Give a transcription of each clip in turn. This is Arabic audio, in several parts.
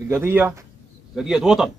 القضية قضية وطن.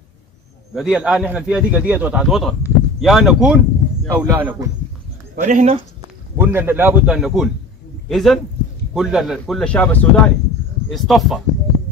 قضية الآن نحن فيها دي قضية وطن وطن. يا نكون أو لا نكون. فنحن قلنا لابد أن نكون. إذا كل كل الشعب السوداني اصطف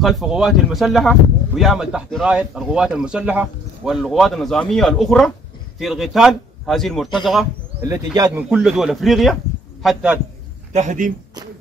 خلف قواته المسلحة ويعمل تحت راية القوات المسلحة والقوات النظامية الأخرى في القتال هذه المرتزقة التي جاءت من كل دول أفريقيا حتى تهدم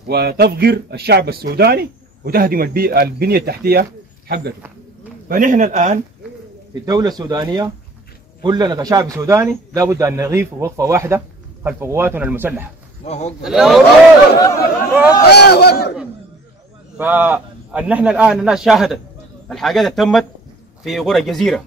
وتفجر الشعب السوداني وتهدم البنية التحتية حقته. فنحن الآن في الدولة السودانية كلنا كشعب سوداني لابد أن نغيف وقفة واحدة خلف قواتنا المسلحة. فأن نحن الآن الناس شاهدت الحاجات اللي تمت في قرى الجزيرة.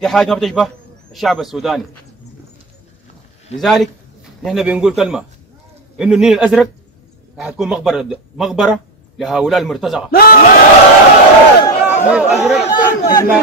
دي حاجة ما بتشبه الشعب السوداني. لذلك نحن بنقول كلمة إنه النيل الأزرق حتكون مقبرة مقبرة لهؤلاء المرتزقة. النيل الأزرق إحنا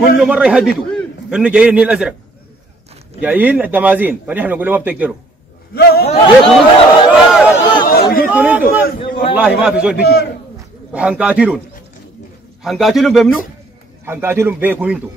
كل مرة يهددوا إنه جايين النيل الأزرق. جايين الدمازين. فنحن نقول لهم ما بتقدروا. والله ما في زول بيجي. وحنقاتلهم. حنقاتلهم بمنو؟ حنقاتلهم بيكم أنتم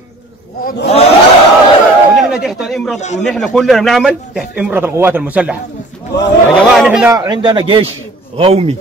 الامرض ونحن كلنا بنعمل تحت امرض القوات المسلحة. يا جماعة نحن عندنا جيش قومي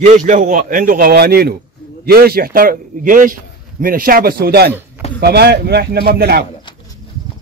جيش له. عنده قوانينه. جيش يحتر... جيش من الشعب السوداني. فما ما إحنا ما بنلعب.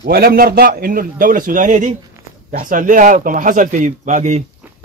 ولم نرضى إنه الدولة السودانية دي يحصل لها كما حصل في باقي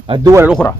الدول الأخرى.